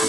Xin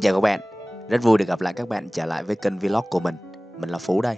chào các bạn, rất vui được gặp lại các bạn trở lại với kênh vlog của mình. Mình là Phú đây.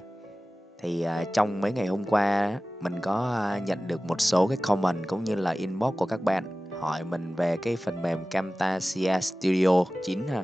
Thì uh, trong mấy ngày hôm qua mình có uh, nhận được một số cái comment cũng như là inbox của các bạn Hỏi mình về cái phần mềm Camtasia Studio 9 ha.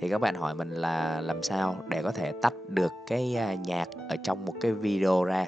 Thì các bạn hỏi mình là làm sao để có thể tách được cái uh, nhạc ở trong một cái video ra.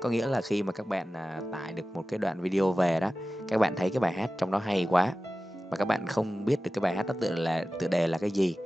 Có nghĩa là khi mà các bạn uh, tải được một cái đoạn video về đó Các bạn thấy cái bài hát trong đó hay quá mà các bạn không biết được cái bài hát đó tựa là tựa đề là cái gì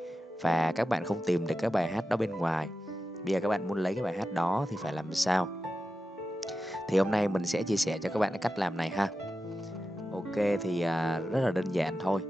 và các bạn không tìm được cái bài hát đó bên ngoài bây giờ các bạn muốn lấy cái bài hát đó thì phải làm sao? Thì hôm nay mình sẽ chia sẻ cho các bạn cái cách làm này ha. Ok thì à, rất là đơn giản thôi.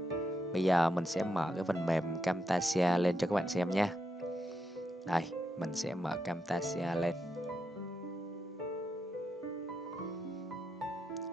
Bây giờ mình sẽ mở cái phần mềm Camtasia lên cho các bạn xem nhé. Đây mình sẽ mở Camtasia lên.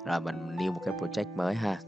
Rồi mình new một cái project mới ha.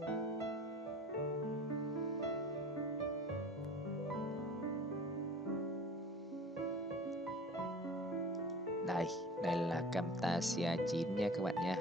Camtasia 9 nha các bạn nha.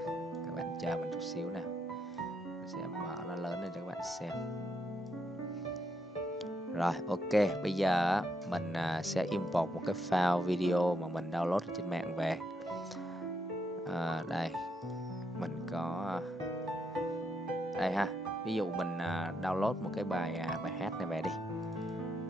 Các bạn chờ mình chút xíu nào mình sẽ mở nó lớn lên cho các bạn xem. Rồi ok. Bây giờ mình à, sẽ import một cái file video mà mình download trên mạng về. À, đây. Mình có đây ha. Ví dụ mình à, download một cái bài à, bài hát này về đi.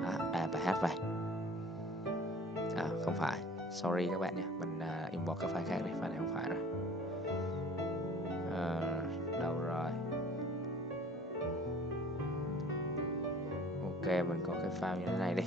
À, à bài hát vậy. à, không phải sorry các bạn nha mình uh, import cái file khác đi file này không phải rồi. Uh, đâu rồi? Ok mình có cái file như thế này đi.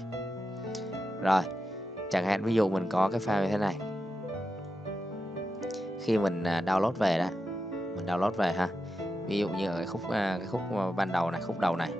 Rồi chẳng hạn ví dụ mình có cái file như thế này. Khi mình uh, download về đó mình download về ha. Ví dụ như ở cái khúc uh, cái khúc ban đầu này khúc đầu này.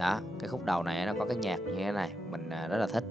Đó, cái khúc đầu này nó có cái nhạc như thế này, mình à, rất là thích.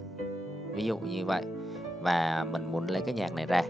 Ví dụ như vậy, và mình muốn lấy cái nhạc này ra.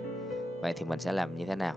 Vậy thì mình sẽ làm như thế nào?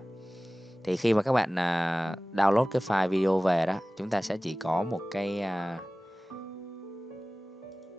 Thì khi mà các bạn à, download cái file video về đó, chúng ta sẽ chỉ có một cái à,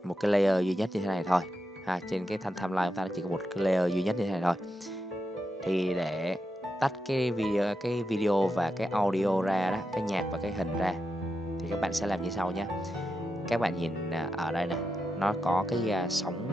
một cái layer duy nhất như thế này thôi. Ha, trên cái thanh timeline chúng ta chỉ có một cái layer duy nhất như thế này thôi. Thì để tách cái video cái video và cái audio ra đó, cái nhạc và cái hình ra, thì các bạn sẽ làm như sau nhé các bạn nhìn à, ở đây này nó có cái à, sóng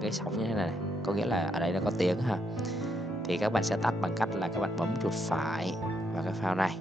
cái sóng như thế này, có nghĩa là ở đây nó có tiếng ha. Thì các bạn sẽ tắt bằng cách là các bạn bấm chuột phải vào cái file này.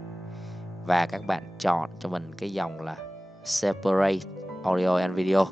Và các bạn chọn cho mình cái dòng là separate audio and video.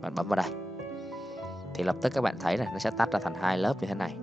Bạn bấm vào đây. Thì lập tức các bạn thấy này nó sẽ tách ra thành hai lớp như thế này.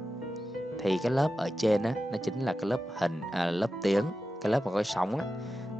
Thì cái lớp ở trên á nó chính là cái lớp hình à, lớp tiếng. Cái lớp mà có sóng á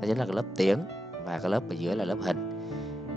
nó chính là cái lớp tiếng. Và cái lớp ở dưới là lớp hình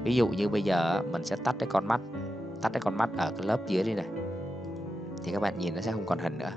ví dụ như bây giờ mình sẽ tắt cái con mắt tắt cái con mắt ở cái lớp dưới đi này. Thì các bạn nhìn nó sẽ không còn hình nữa.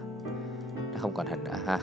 Nó không còn hình nữa ha.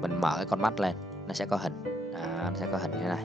Mình mở cái con mắt lên nó sẽ có hình. À, nó sẽ có hình như thế này.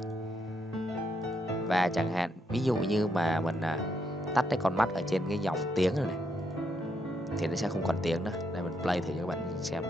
Và chẳng hạn ví dụ như mà mình à, tắt cái con mắt ở trên cái dòng tiếng này, này thì nó sẽ không còn tiếng nữa. Đây mình play thử cho các bạn xem.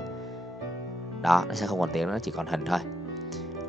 Đó nó sẽ không còn tiếng nó chỉ còn hình thôi.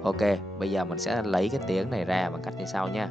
Ok bây giờ mình sẽ lấy cái tiếng này ra bằng cách như sau nha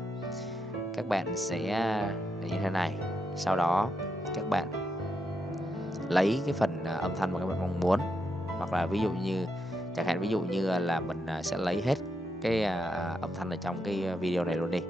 các bạn sẽ để như thế này. Sau đó, các bạn lấy cái phần à, âm thanh mà các bạn mong muốn. Hoặc là ví dụ như, chẳng hạn ví dụ như là mình à, sẽ lấy hết cái âm thanh ở trong cái video này luôn đi.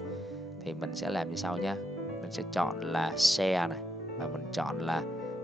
Thì mình sẽ làm như sau nhé mình sẽ chọn là share này, và mình chọn là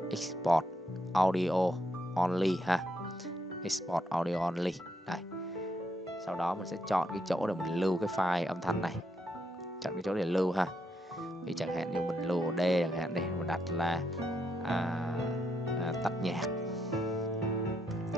export audio only ha. Export audio only. Đây. Sau đó mình sẽ chọn cái chỗ để mình lưu cái file âm thanh này chọn cái chỗ để lưu ha. Thì chẳng hạn như mình lưu D chẳng hạn đây mình đặt là à, à, tắt nhạc.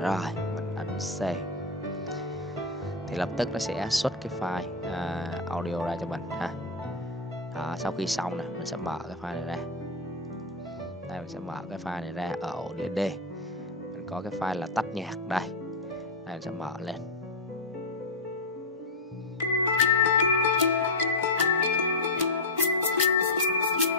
Rồi mình ấn C. Thì lập tức nó sẽ xuất cái file à, audio ra cho mình ha. Đó, sau khi xong này mình sẽ mở cái file này ra. Đây mình sẽ mở cái file này ra ở ổ đĩa D mình có cái file là tắt nhạc đây. Đây mình sẽ mở lên.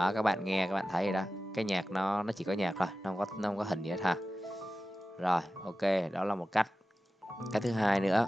Đó, các bạn nghe, các bạn thấy đó. Cái nhạc nó nó chỉ có nhạc thôi, nó không có, nó không có hình gì hết ha. Rồi, ok, đó là một cách. Cái thứ hai nữa.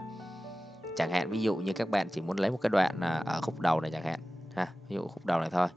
Chẳng hạn, ví dụ như các bạn chỉ muốn lấy một cái đoạn à, ở khúc đầu này chẳng hạn, ha, ví dụ khúc đầu này thôi.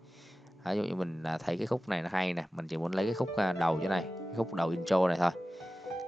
Ví dụ như mình à, thấy cái khúc này nó hay nè, mình chỉ muốn lấy cái khúc à, đầu chỗ này, cái khúc đầu intro này thôi,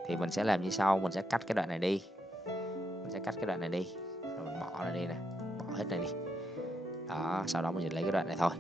thì mình sẽ làm như sau, mình sẽ cắt cái đoạn này đi. Mình sẽ cắt cái đoạn này đi, rồi mình bỏ này đi nè, bỏ hết này đi. Đó, sau đó mình chỉ lấy cái đoạn này thôi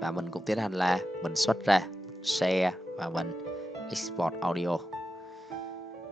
và mình cũng tiến hành là mình xuất ra share và mình export audio.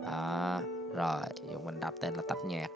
Đó. rồi, dùng mình đặt tên là tắt nhạc.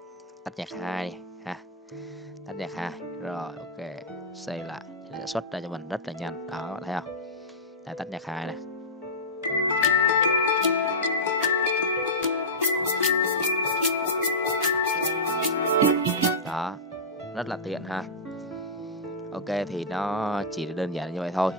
Tắt nhạc hai ha. Tắt nhạc hai, rồi, ok. Save lại thì sẽ xuất ra cho mình rất là nhanh. Đó thấy không? Đây tắt nhạc hai này đó, rất là tiện ha ok thì nó chỉ đơn giản như vậy thôi.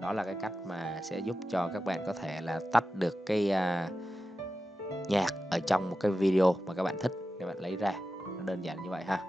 Đó là cái cách mà sẽ giúp cho các bạn có thể là tách được cái uh, nhạc ở trong một cái video mà các bạn thích các bạn lấy ra. Nó đơn giản như vậy ha.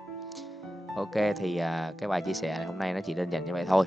Ok thì uh, cái bài chia sẻ này hôm nay nó chỉ đơn giản như vậy thôi.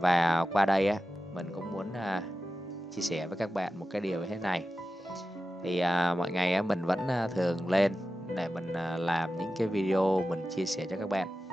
Và qua đây á mình cũng muốn uh, chia sẻ với các bạn một cái điều như thế này. Thì uh, mọi ngày á mình vẫn uh, thường lên để mình uh, làm những cái video mình chia sẻ cho các bạn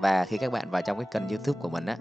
và khi các bạn vào trong cái kênh youtube của mình á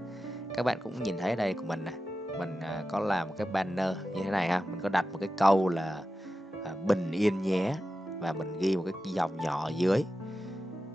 các bạn cũng nhìn thấy đây của mình nè. Mình à, có làm một cái banner như thế này ha. Mình có đặt một cái câu là à, bình yên nhé. Và mình ghi một cái dòng nhỏ dưới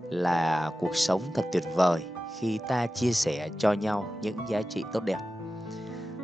là cuộc sống thật tuyệt vời khi ta chia sẻ cho nhau những giá trị tốt đẹp.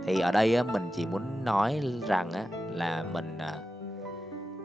Thì ở đây á, mình chỉ muốn nói rằng á, là mình à,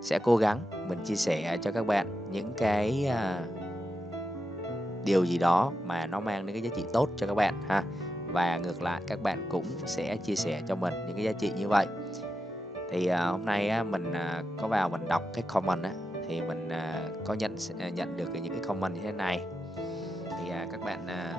sẽ cố gắng mình chia sẻ cho các bạn những cái điều gì đó mà nó mang đến cái giá trị tốt cho các bạn ha? Và ngược lại các bạn cũng sẽ chia sẻ cho mình những cái giá trị như vậy. Thì à, hôm nay á, mình à, có vào mình đọc cái comment á, thì mình à, có nhận à, nhận được những cái comment như thế này. Thì à, các bạn à,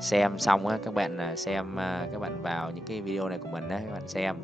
xem xong á, các bạn à, xem à, các bạn vào những cái video này của mình á, các bạn xem.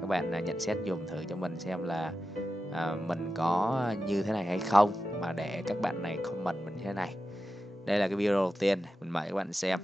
Các bạn à, nhận xét dùm thử cho mình xem là à, mình có như thế này hay không mà để các bạn này comment mình như thế này đây là cái video đầu tiên mình mời các bạn xem.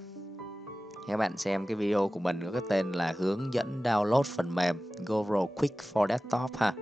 Các bạn xem cái video của mình có cái tên là hướng dẫn download phần mềm GoPro Quick for Desktop ha.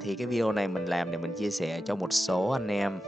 Thì cái video này mình làm để mình chia sẻ cho một số anh em.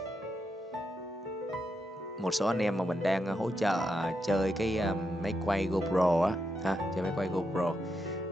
Một số anh em mà mình đang ờ, hỗ trợ uh, chơi cái uh, máy quay GoPro á ha chơi máy quay GoPro.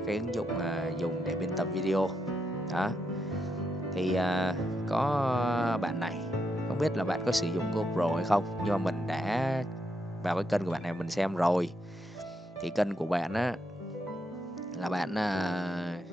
Cái ứng dụng uh, dùng để biên tập video. Đó. Thì uh, có bạn này biết là bạn có sử dụng GoPro hay không nhưng mà mình đã vào cái kênh của bạn này mình xem rồi. Thì kênh của bạn á là bạn à,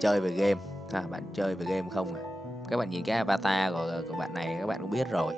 chơi về game. Ha bạn chơi về game không à? Các bạn nhìn cái avatar của, của bạn này các bạn cũng biết rồi.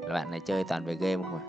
Là bạn này chơi toàn về game không à?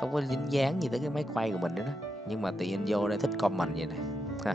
Không có dính dáng gì tới cái máy quay của mình nữa đó. Nhưng mà tự nhiên vô đây thích comment vậy này. Ha.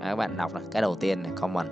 À, các bạn đọc này cái đầu tiên này comment.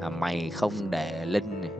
À, mày không để link này.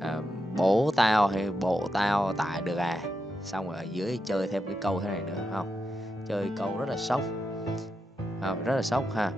À, bố tao hay bộ tao tải được à. Xong rồi ở dưới chơi thêm cái câu thế này nữa không? Chơi câu rất là sốc. À, rất là sốc ha.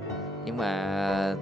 Nhưng mà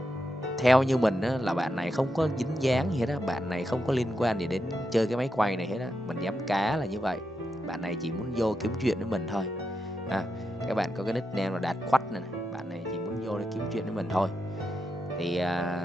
theo như mình á, là bạn này không có dính dáng gì hết á. Bạn này không có liên quan gì đến chơi cái máy quay này hết á. Mình dám cá là như vậy. Bạn này chỉ muốn vô kiếm chuyện với mình thôi. À, các bạn có cái nickname là đạt khoách này, này bạn này chỉ muốn vô để kiếm chuyện với mình thôi. Thì à,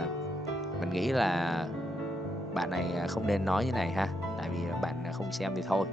mình nghĩ là bạn này à, không nên nói như này ha. Tại vì bạn à, không xem thì thôi.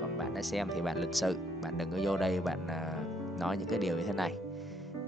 Còn bạn đã xem thì bạn lịch sự. Bạn đừng có vô đây bạn à, nói những cái điều như thế này.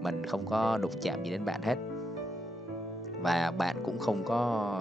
Mình không có đụng chạm gì đến bạn hết. Và bạn cũng không có,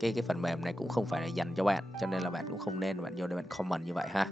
cái cái phần mềm này cũng không phải là dành cho bạn, cho nên là bạn cũng không nên bạn vô đây bạn comment như vậy ha.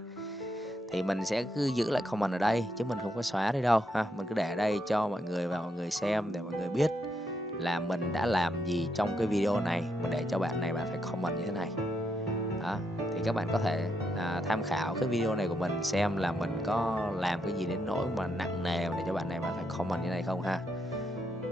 Thì mình sẽ cứ giữ lại comment ở đây, chứ mình không có xóa đi đâu ha. Mình cứ để ở đây cho mọi người và mọi người xem, để mọi người biết là mình đã làm gì trong cái video này. Mình để cho bạn này bạn phải comment như thế này. Đó thì các bạn có thể à, tham khảo cái video này của mình xem là mình có làm cái gì đến nỗi mà nặng nề để cho bạn này bạn phải comment như này không ha.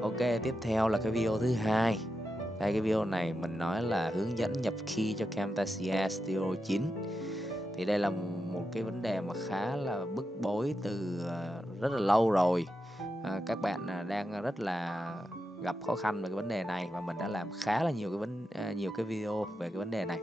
Ok tiếp theo là cái video thứ hai. Đây cái video này mình nói là hướng dẫn nhập key cho Camtasia Studio 9 thì đây là một cái vấn đề mà khá là bức bối từ à, rất là lâu rồi. À, các bạn à, đang rất là gặp khó khăn về cái vấn đề này và mình đã làm khá là nhiều cái vấn à, nhiều cái video về cái vấn đề này.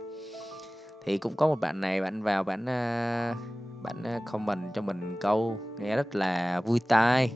Thì cũng có một bạn này bạn vào bạn à, bạn à, comment cho mình câu nghe rất là vui tai.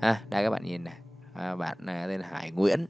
Ha đây các bạn nhìn nè. À, bạn này tên Hải Nguyễn.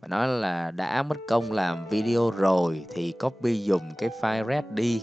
Bạn nói là đã mất công làm video rồi thì copy dùng cái file red đi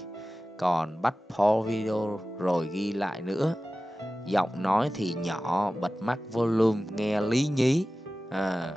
còn bắt pause video rồi ghi lại nữa. Giọng nói thì nhỏ bật mắt volume nghe lý nhí à.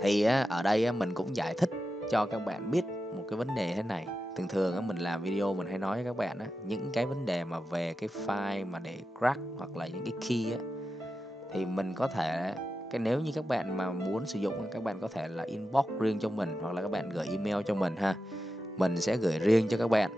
thì á, ở đây á, mình cũng giải thích cho các bạn biết một cái vấn đề thế này. Thường thường á, mình làm video mình hay nói với các bạn á, những cái vấn đề mà về cái file mà để crack hoặc là những cái key á, thì mình có thể cái nếu như các bạn mà muốn sử dụng các bạn có thể là inbox riêng cho mình hoặc là các bạn gửi email cho mình ha. Mình sẽ gửi riêng cho các bạn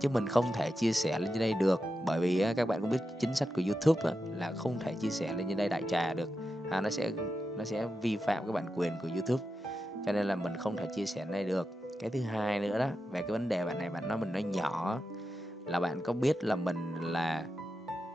chứ mình không thể chia sẻ lên trên đây được. Bởi vì các bạn cũng biết chính sách của YouTube là không thể chia sẻ lên trên đây đại trà được à, nó sẽ nó sẽ vi phạm cái bản quyền của YouTube. Cho nên là mình không thể chia sẻ đây được. Cái thứ hai nữa đó về cái vấn đề bạn này bạn nói mình nói nhỏ là bạn có biết là mình là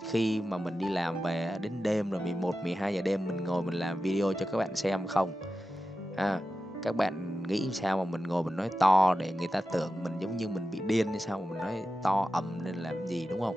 khi mà mình đi làm về đến đêm rồi 11 12 giờ đêm mình ngồi mình làm video cho các bạn xem không? À, các bạn nghĩ sao mà mình ngồi mình nói to để người ta tưởng mình giống như mình bị điên hay sao mà mình nói to ầm nên làm gì đúng không?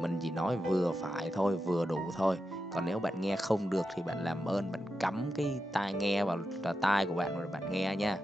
Mình chỉ nói vừa phải thôi vừa đủ thôi còn nếu bạn nghe không được thì bạn làm ơn bạn cắm cái tai nghe vào tai của bạn rồi bạn nghe nha.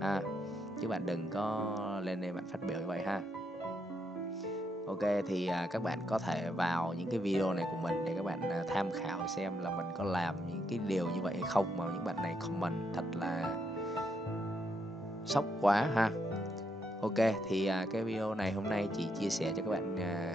À, chứ bạn đừng có lên đây bạn phát biểu như vậy ha. Ok thì à, các bạn có thể vào những cái video này của mình để các bạn à, tham khảo xem là mình có làm những cái điều như vậy hay không mà những bạn này comment thật là sốc quá ha. Ok thì à, cái video này hôm nay chỉ chia sẻ cho các bạn à,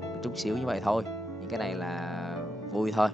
một chút xíu như vậy thôi. Những cái này là vui thôi.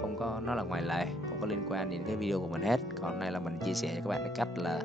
Không có nó là ngoài lệ không có liên quan đến cái video của mình hết. Còn này là mình chia sẻ cho các bạn cái cách là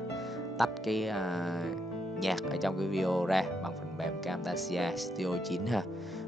tách cái uh, nhạc ở trong cái video ra bằng phần mềm Camtasia Studio 9 ha.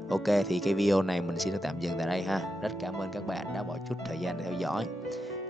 Ok thì cái video này mình xin được tạm dừng tại đây ha. Rất cảm ơn các bạn đã bỏ chút thời gian để theo dõi.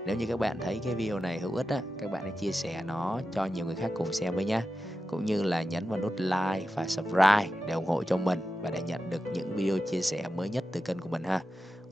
Nếu như các bạn thấy cái video này hữu ích á, các bạn hãy chia sẻ nó cho nhiều người khác cùng xem với nhé Cũng như là nhấn vào nút like và subscribe để ủng hộ cho mình Và để nhận được những video chia sẻ mới nhất từ kênh của mình ha.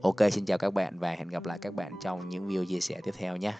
Ok, xin chào các bạn và hẹn gặp lại các bạn trong những video chia sẻ tiếp theo nhé.